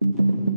you